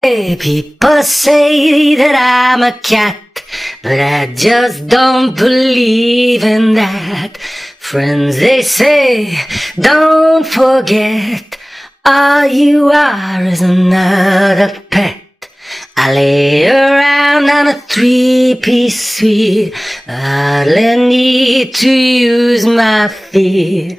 People say that I'm a cat, but I just don't believe in that. Friends, they say, don't forget, all you are is another pet. I lay around on a three-piece suite. Hardly need to use my feet.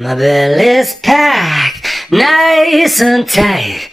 My belly's packed, nice and tight.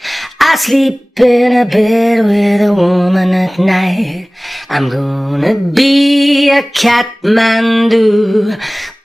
I sleep in a bed with a woman at night. I'm gonna be a Kathmandu,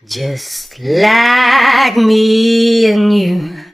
just like me and you.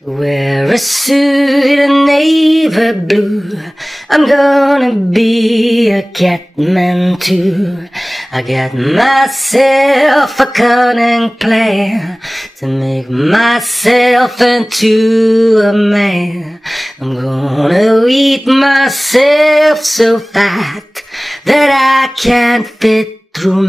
Wear a suit of navy blue. I'm gonna be a catman too. I got myself a cunning plan to make myself into a man. I'm gonna eat myself so fat that I can't fit through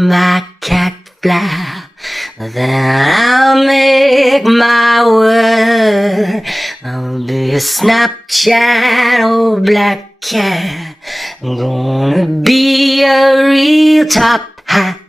my cat flap. Then I'll make my word. I'll be a Snapchat old black cat. I'm gonna be a real top hat.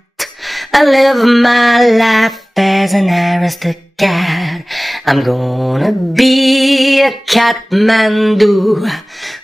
I live my life as an aristocrat. I'm gonna be a Kathmandu.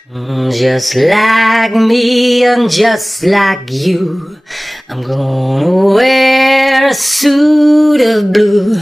Mm, just like me and just like you. I'm gonna wear a suit of blue.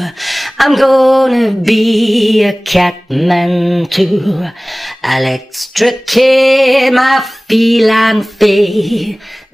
I'm gonna be a catman too. I'll extricate my feline.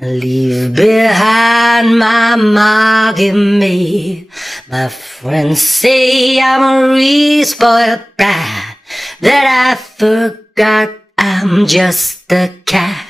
Leave behind my mark me. My friends say I'm a re-spoiled brat. That I forgot I'm just a cat.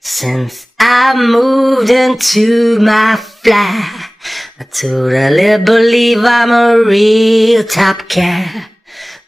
Since I moved into my flat, I totally believe I'm a real top cat.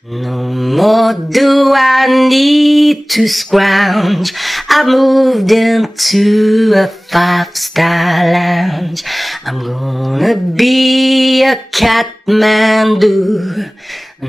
No more do I need to scrounge. I moved into a five-star lounge. I'm gonna be a Kathmandu.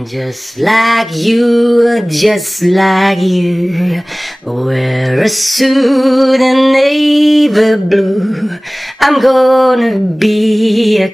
Just like you, just like you. Wear a suit and navy blue. I'm gonna be a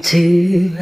too.